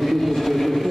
Gracias.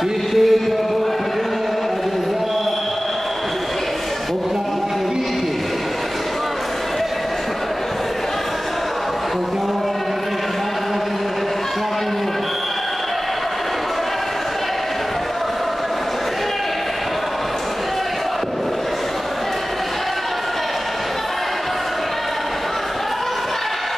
E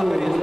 Аллы.